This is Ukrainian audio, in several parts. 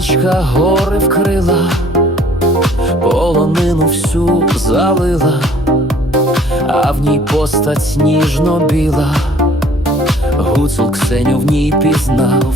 Нічка гори вкрила, полонину всю залила, а в ній постать сніжно біла, гуцул Ксеню в ній пізнав.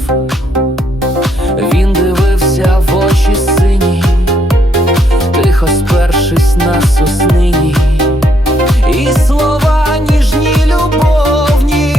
Він дивився в очі сині, тихо спершись на соснині, і слова ніжні любовні,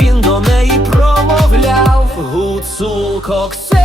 він до неї промовляв. Гуцулко Ксеню,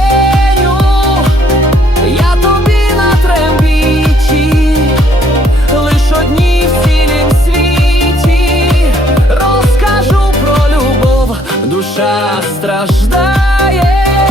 душа страждає,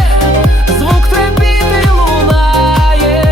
звук трепіти лунає,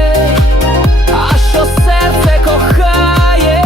а що серце кохає,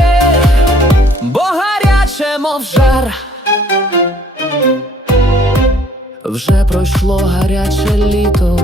бо гаряче, мов жар. Вже пройшло гаряче літо,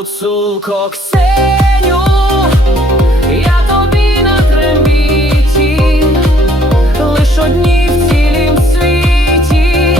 гуцулко Ксеню, я тобі на трембіті, лиш одні в цілім світі,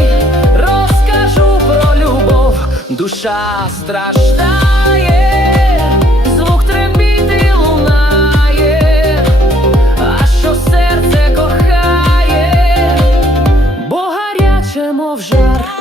розкажу про любов, душа страждає, звук трембіти лунає, а що серце кохає, бо гаряче, мов жар.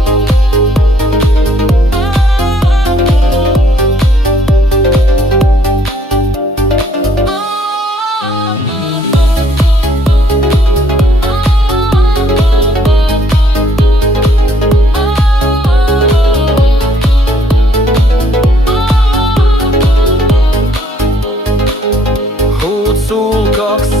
сук